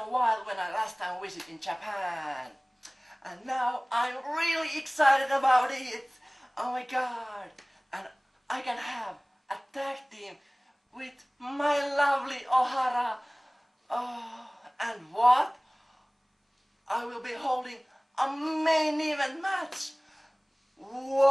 when I last time visited in Japan. And now I'm really excited about it. Oh my god. And I can have a tag team with my lovely Ohara. Oh, and what? I will be holding a main event match. Wow!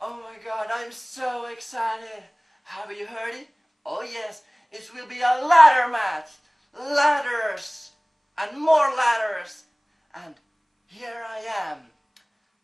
Oh my god, I'm so excited. Have you heard it? Oh yes, it will be a ladder match. Ladders and more ladders. And here I am.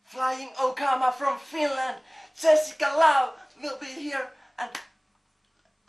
Flying Okama from Finland. Jessica Love will be here and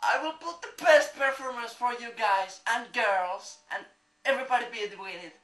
I will put the best performance for you guys and girls and everybody between it.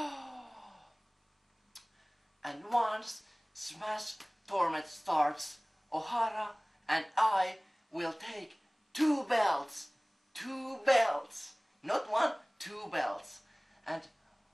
and once Smash Tournament starts, Ohara and I will take two belts. Two belts. Not one, two belts. And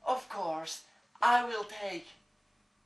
of course, I will take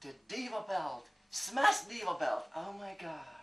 the Diva belt. Smash Diva belt. Oh my god.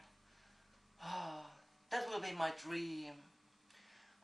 Oh, that will be my dream.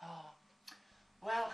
Oh, well,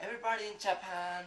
everybody in Japan,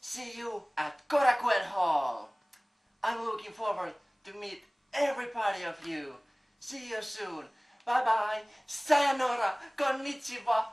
see you at Korakuen Hall. I'm looking forward to meet everybody of you. See you soon. Bye bye. Sayonara. Konnichiwa.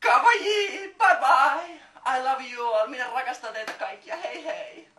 Kawaii. Bye bye. I love you all. Minä rakastan teitä kaikkia. Hei hei.